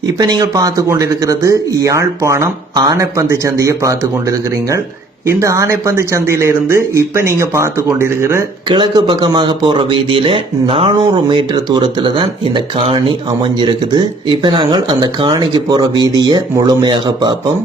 இப்ப நீங்கள் பார்த்து கொண்டிருக்கிறது யாழ்ப்பாணம் ஆனைப்பந்து சந்தையை பார்த்து கொண்டிருக்கிறீர்கள். இந்த ஆனைப்பந்து சந்தையிலிருந்து இப்ப நீங்க பார்த்து கொண்டிருக்கிற கிழக்கு பக்கமாக போற வீதியில நானூறு மீட்டர் தூரத்துல தான் இந்த காணி அமைஞ்சிருக்குது. இப்ப நாங்கள் அந்த காணிக்கு போற வீதியை முழுமையாக பார்ப்போம்.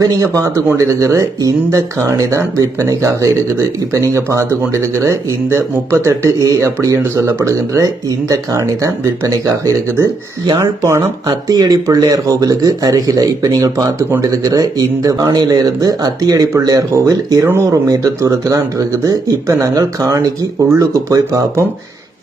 இப்போ நீங்கள் பார்த்து கொண்டிருக்கிற இந்த காணி தான் விற்பனைக்காக இருக்குது. இப்போ நீங்கள் பார்த்து கொண்டிருக்கிற இந்த முப்பத்தெட்டு ஏ அப்படி என்று சொல்லப்படுகின்ற இந்த காணி தான் விற்பனைக்காக இருக்குது. யாழ்ப்பாணம் அத்தியடி பிள்ளையார் கோவிலுக்கு அருகில இப்போ நீங்கள் பார்த்து கொண்டிருக்கிற இந்த காணியிலிருந்து அத்தியடி பிள்ளையார் கோவில் இருநூறு மீட்டர் தூரத்தில் இருக்குது. இப்போ நாங்கள் காணிக்கு உள்ளுக்கு போய் பார்ப்போம்.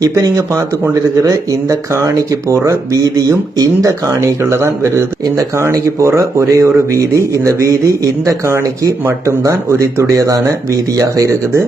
இப்ப நீங்க பார்த்து கொண்டிருக்கிற இந்த காணிக்கு போற வீதியும் இந்த காணிகள்ல தான் வருது. இந்த காணிக்கு போற ஒரே ஒரு வீதி இந்த வீதி இந்த காணிக்கு மட்டும்தான் உரித்துடையதான வீதியாக இருக்குது.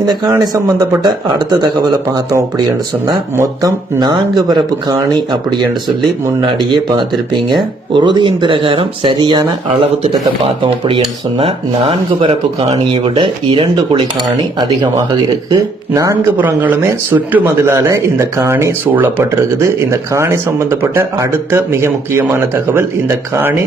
இந்த காணி சம்பந்தப்பட்ட அடுத்த தகவலை பார்த்தோம் அப்படின்னு சொன்னா மொத்தம் நான்கு பரப்பு காணி அப்படி என்று சொல்லி முன்னாடியே பார்த்திருப்பீங்க. உறுதியின் பிரகாரம் சரியான அளவு திட்டத்தை பார்த்தோம் அப்படின்னு சொன்னா நான்கு பரப்பு காணியை விட இரண்டு குழி காணி அதிகமாக இருக்கு. நான்கு புறங்களுமே சுற்று மதிலால இந்த காணி சூழப்பட்டிருக்குது. இந்த காணி சம்பந்தப்பட்ட அடுத்த மிக முக்கியமான தகவல் இந்த காணி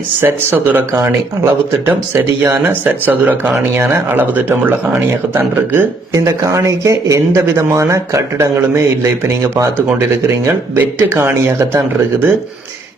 செட் சதுர காணி. அளவு திட்டம் சரியான செட் சதுர காணியான அளவு திட்டம் உள்ள காணியாகத்தான் இருக்கு. இந்த காணிக்கு எந்த விதமான கட்டிடங்களுமே இல்லை. இப்போ நீங்கள் பார்த்து கொண்டிருக்கிறீங்க. வெற்று காணியாகத்தான் இருக்குது.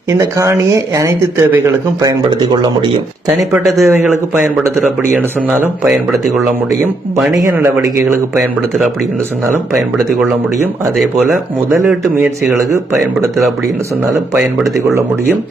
இந்த காணியை அனைத்து தேவைகளுக்கும் பயன்படுத்தி கொள்ள முடியும். தனிப்பட்ட தேவைகளுக்கு பயன்படுத்துறது அப்படி என்று சொன்னாலும் பயன்படுத்திக் கொள்ள முடியும். வணிக நடவடிக்கைகளுக்கு பயன்படுத்துறது அப்படி என்று சொன்னாலும் பயன்படுத்திக் கொள்ள முடியும். அதே போல முதலீட்டு முயற்சிகளுக்கு பயன்படுத்துற அப்படின்னு சொன்னாலும் பயன்படுத்திக் கொள்ள முடியும்.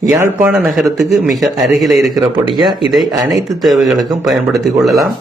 யாழ்ப்பாண நகரத்துக்கு மிக அருகில இருக்கிறபடியா இதை அனைத்து தேவைகளுக்கும் பயன்படுத்தி கொள்ளலாம்.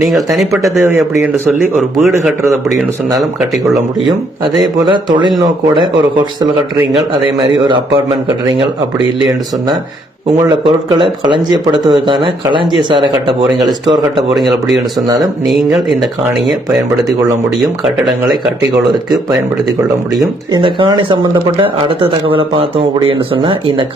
நீங்கள் தனிப்பட்ட தேவை அப்படி என்று சொல்லி ஒரு வீடு கட்டுறது அப்படி என்று சொன்னாலும் கட்டிக்கொள்ள முடியும். அதே போல தொழில் நோக்கோட ஒரு ஹோஸ்டல் கட்டுறீங்க அதே மாதிரி ஒரு அப்பார்ட்மெண்ட் கட்டுறீங்க அப்படி இல்லை என்று சொன்னால் உங்களோட பொருட்களை களஞ்சியப்படுத்துவதற்கான களஞ்சிய சாரை கட்ட போறீங்க ஸ்டோர் கட்ட போறீங்க அப்படின்னு சொன்னாலும் நீங்கள் இந்த காணியை பயன்படுத்தி கொள்ள முடியும் கட்டடங்களை கட்டிக்கொள்வதற்கு பயன்படுத்தி கொள்ள முடியும். இந்த காணி சம்பந்தப்பட்ட அடுத்த தகவலை பார்த்தோம் அப்படின்னு சொன்னா இந்த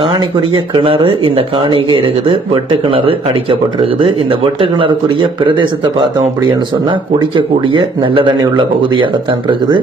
காணிக்குரிய கிணறு இந்த காணிக்கு இருக்குது வெட்டு கிணறு அடிக்கப்பட்டிருக்குது. இந்த வெட்டு கிணறுக்குரிய பிரதேசத்தை பார்த்தோம் அப்படின்னு சொன்னா குடிக்கக்கூடிய நல்ல தண்ணி உள்ள பகுதியாகத்தான் இருக்குது.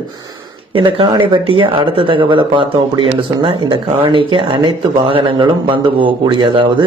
இந்த காணி பற்றிய அடுத்த தகவலை பார்த்தோம் அப்படி என்று சொன்னா இந்த காணிக்கு அனைத்து வாகனங்களும் வந்து போகக்கூடிய அதாவது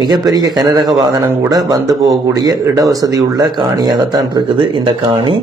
மிகப்பெரிய கனரக வாகனம் கூட வந்து போகக்கூடிய இடவசதி உள்ள காணியாகத்தான் இருக்குது இந்த காணி.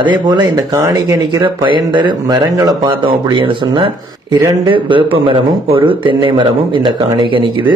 அதே போல இந்த காணிக்கு நிற்கிற பயன்தரு மரங்களை பார்த்தோம் அப்படின்னு சொன்னா இரண்டு வேப்ப மரமும் ஒரு தென்னை மரமும் இந்த காணிக்கு நிக்குது.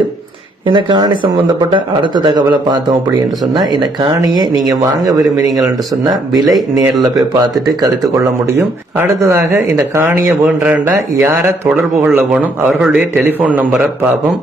இந்த காணி சம்பந்தப்பட்ட அடுத்த தகவலை பார்த்தோம் அப்படி என்று சொன்னால் இந்த காணியை நீங்கள் வாங்க விரும்பினீங்கள் என்று சொன்னால் விலை நேரில் போய் பார்த்துட்டு கதைத்து கொள்ள முடியும். அடுத்ததாக இந்த காணியை வேண்டாண்டா யாரை தொடர்பு கொள்ள வேணும் அவர்களுடைய டெலிஃபோன் நம்பரை பார்ப்போம்.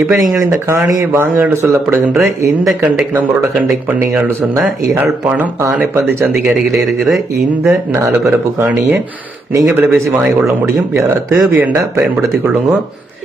இப்போ நீங்கள் இந்த காணியை வாங்க என்று சொல்லப்படுகின்ற இந்த கண்டெக்ட் நம்பரோட கண்டெக்ட் பண்ணீங்கன்னு சொன்னால் யாழ்ப்பாணம் ஆனைப்பந்து சந்தைக்கு அருகில் இருக்கிற இந்த நாலு பரப்பு காணியை நீங்க விலைபேசி வாங்கிக் கொள்ள முடியும். யாராவது தேவையண்டா பயன்படுத்தி கொள்ளுங்க.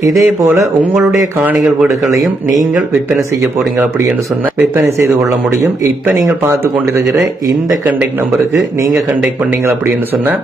இதே போல உங்களுடைய காணிகள் வீடுகளையும் நீங்கள் விற்பனை செய்ய போறீங்க அப்படி என்று சொன்னா விற்பனை செய்து கொள்ள முடியும். இப்ப நீங்கள் பார்த்து கொண்டிருக்கிற இந்த கண்டெக்ட் நம்பருக்கு நீங்க கண்டெக்ட் பண்ணீங்க அப்படின்னு சொன்னா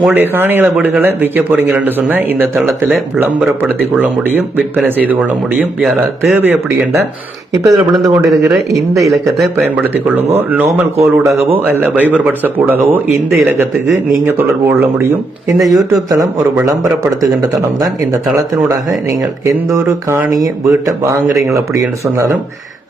உங்களுடைய காணிகளை வீடுகளை விற்க போறீங்கன்னு சொன்னா இந்த தளத்துல விளம்பரப்படுத்தி கொள்ள முடியும். விற்பனை செய்து கொள்ள முடியும். யாராவது தேவை அப்படி என்றால் இப்போ இதில் விழுந்து கொண்டிருக்கிற இந்த இலக்கத்தை பயன்படுத்திக் கொள்ளுங்க. நோமல் கோல் ஊடாகவோ அல்ல வைபர் வாட்ஸ்அப் ஊடாகவோ இந்த இலக்கத்துக்கு நீங்க தொடர்பு கொள்ள முடியும். இந்த யூடியூப் தளம் ஒரு விளம்பரப்படுத்துகின்ற தளம் தான் இந்த தளத்தினூடாக நீங்கள் எந்த ஒரு காணிய வீட்டை வாங்குறீங்க அப்படின்னு சொன்னாலும்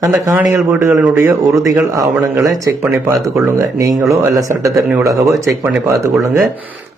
அந்த காணிகள் வீடுகளினுடைய உறுதிகள் ஆவணங்களை செக் பண்ணி பார்த்து கொள்ளுங்க நீங்களோ அல்ல சட்டத்தரணியோடவோ செக் பண்ணி பார்த்து கொள்ளுங்க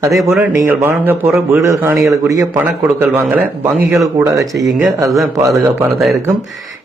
அதே போல நீங்கள் வாங்க போற வீடு காணிகளுக்குரிய பண கொடுக்கல் வாங்கல வங்கிகளுக்கு கூட செய்யுங்க. அதுதான் பாதுகாப்பானதாக இருக்கும்.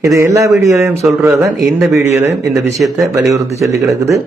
இது எல்லா வீடியோலையும் சொல்றதுதான். இந்த வீடியோலையும் இந்த விஷயத்தை வலியுறுத்தி சொல்லி கிடக்குது.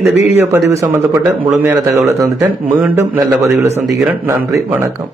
இந்த வீடியோ பதிவு சம்பந்தப்பட்ட முழுமையான தகவலை தந்துட்டேன். மீண்டும் நல்ல பதிவில் சந்திக்கிறேன். நன்றி வணக்கம்.